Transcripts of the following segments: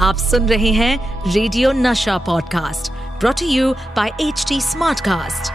आप सुन रहे हैं radio Nasha podcast brought you by H T smartcast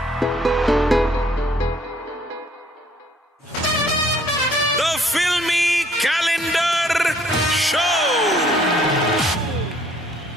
Filmy Calendar Show.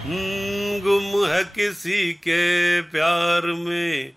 Hmm, गुम है किसी के प्यार में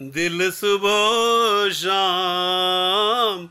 दिल सुबह शाम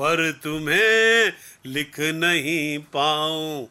पर तुम्हें लिख नहीं पाऊँ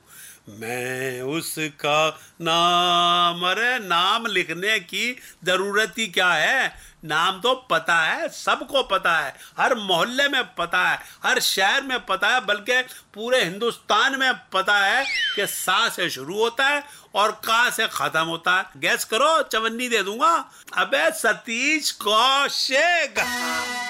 मैं उसका नाम, अरे नाम लिखने की ज़रूरत ही क्या है? नाम तो पता है, सबको पता है, हर मोहल्ले में पता है, हर शहर में पता है, बल्कि पूरे हिंदुस्तान में पता है कि सा से शुरू होता है और का से खत्म होता है? गैस करो, चवन्नी दे दूँगा। अबे सतीश कौशिक।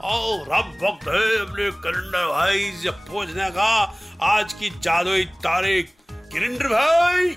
और अब वक्त है अपने कैलेंडर भाई से पूछने का। आज की जादुई तारीख किरिंडर भाई।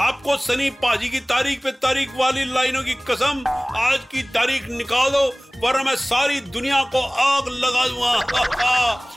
आपको सनी पाजी की तारीख पे तारीख वाली लाइनों की कसम, आज की तारीख निकाल, वरना मैं सारी दुनिया को आग लगा दूँगा।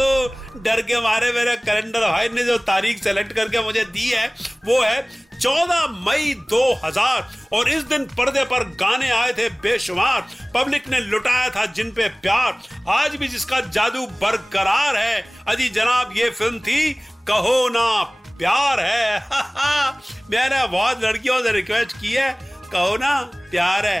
डर के मारे मेरे कैलेंडर भाई ने जो तारीख सेलेक्ट करके मुझे दी है, वो है 14 मई 2000 और इस दिन पर्दे पर गाने आए थे बेशुमार। पब्लिक ने लुटाया था जिन पे प्यार। आज भी जिसका जादू बरकरार है, अजी जनाब, ये फ़िल्म थी, कहो ना, प्यार है। मैंने बहुत लड़कियों से रिक्वेस्ट की है, कहो ना, प्यार है।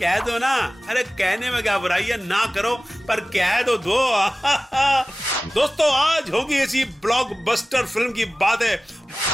कह दो ना। अरे कहने में क्या बुराई है, ना करो, पर कह दो दो। दोस्तों आज होगी ऐसी ब्लॉकबस्टर फ़िल्म की बात है।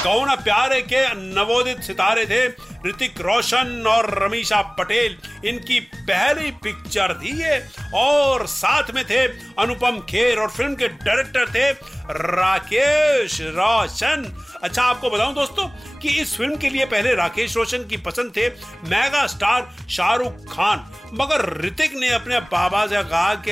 कहो ना प्यारे के नवोदित सितारे थे? ऋतिक रोशन और रमीशा पटेल, इनकी पहली पिक्चर थी ये। और साथ में थे अनुपम खेर और फ़िल्म के डायरेक्टर थे राकेश रोशन। अच्छा आपको बताऊँ दोस्तों कि इस फ़िल्म के लिए पहले राकेश रोशन की पसंद थे मेगा स्टार शाहरुख खान। मगर ऋतिक ने अपने बाबा से कहा कि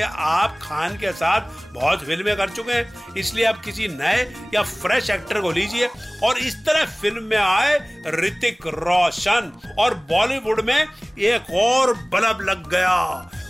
आप खान के साथ बहुत फ़िल्में कर चुके हैं। इसलिए आप किसी नए या फ्रेश एक्टर को लीजिए और इस तरह फ़िल्म में आए ऋतिक रोशन और बॉलीवुड में एक और बल्ब लग गया।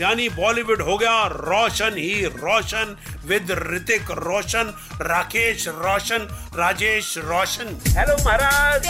यानी बॉलीवुड हो गया रोशन ही रोशन विद ऋतिक रोशन राकेश रोशन राजेश रोशन। हेलो महाराज।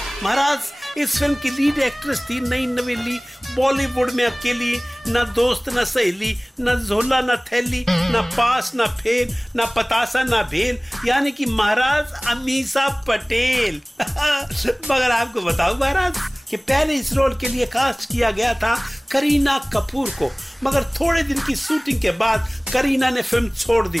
महाराज इस फ़िल्म की लीड एक्ट्रेस थी नई नवेली। बॉलीवुड में अकेली, न दोस्त, न सहेली, न झोला, न थैली, न पास, न फेल न पतासा, न भेल, यानी कि महाराज अमीसा पटेल। मगर आपको बताऊँ महाराज, कि पहले इस रोल के लिए कास्ट किया गया था करीना कपूर को। मगर थोड़े दिन की शूटिंग के बाद करीना ने फ़िल्म छोड़ दी।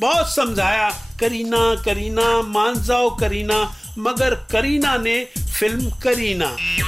बहुत समझाया, करीना करीना, मान जाओ करीना। मगर करीना ने फ़िल्म करीना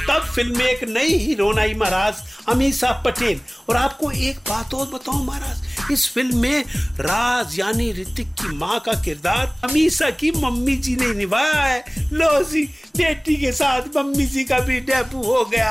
तब फ़िल्म में एक नई हीरोइन आई महाराज अमीसा पटेल। और आपको एक बात और बताऊँ महाराज, इस फ़िल्म में राज यानी ऋतिक की माँ का किरदार अमीसा की मम्मी जी ने निभाया है। लो जी, बेटी के साथ मम्मी जी का भी डेबू हो गया।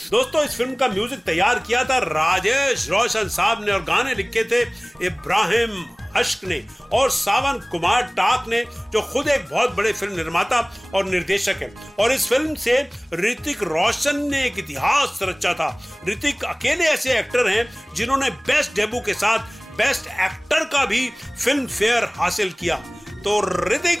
दोस्तों, इस फ़िल्म का म्यूज़िक तैयार किया था राजेश रोशन साहब ने और गाने लिखे थे इब्राहिम अश्क ने और सावन कुमार टाक ने, जो खुद एक बहुत बड़े फ़िल्म निर्माता और निर्देशक है। और इस फ़िल्म से ऋतिक रोशन ने एक इतिहास रचा था। ऋतिक अकेले ऐसे एक्टर हैं, जिन्होंने बेस्ट डेब्यू के साथ बेस्ट एक्टर का भी फ़िल्म फेयर हासिल किया। तो ऋतिक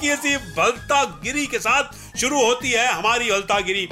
की ऐसी भलता गिरी के साथ शुरू होती है हमारी हलता गिरी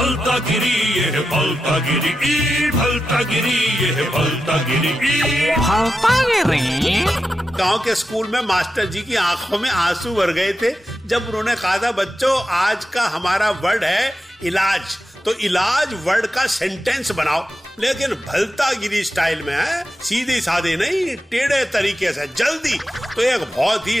भलता गिरी ये भलता गिरी ई भलता गिरी ये भलता गिरी ई। भलता गिरी गाँव के स्कूल में मास्टर जी की आँखों में आँसू भर गए थे जब उन्होंने कहा था बच्चों आज का हमारा वर्ड है इलाज। तो इलाज वर्ड का सेंटेंस बनाओ। लेकिन भलता गिरी स्टाइल में है सीधी सादी नहीं, टेढ़े तरीके से, जल्दी। तो एक बहुत ही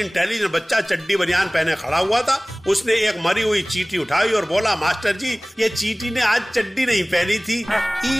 इंटेलिजेंट बच्चा चड्डी बनियान पहने खड़ा हुआ था। उसने एक मरी हुई चीटी उठाई और बोला, मास्टर जी, ये चीटी ने आज चड्डी नहीं पहनी थी।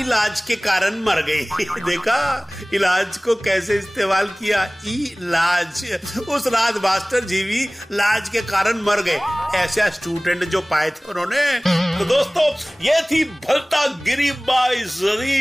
इलाज के कारण मर गई। देखा, इलाज को कैसे इस्तेमाल किया? इलाज। उस रात मास्टर जी भी लाज के कारण मर गए। ऐसे स्टूडेंट जो पाए थे उन्होंने। तो दोस्तों, ये थी भलता गिरी बाई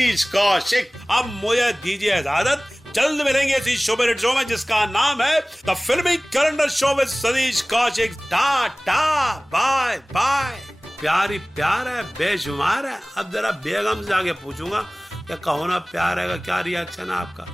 जरीश कौशिक अब मुझे दीजिए इजाज़त। जल्द मिलेंगे इसी शोबे शो में, जिसका नाम है the filmy calendar show with Satish Kaushik tata, bye bye. प्यार प्यार है, बेशुमार है। अब जरा बेगम से आगे पूछूँगा कि कहो ना प्यार है का क्या रिएक्शन है आपका?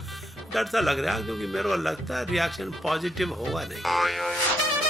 डर सा लग रहा है, क्योंकि मेरे को लगता है रिएक्शन पॉजिटिव होगा नहीं।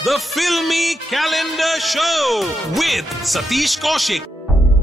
The filmy calendar show with Satish Kaushik.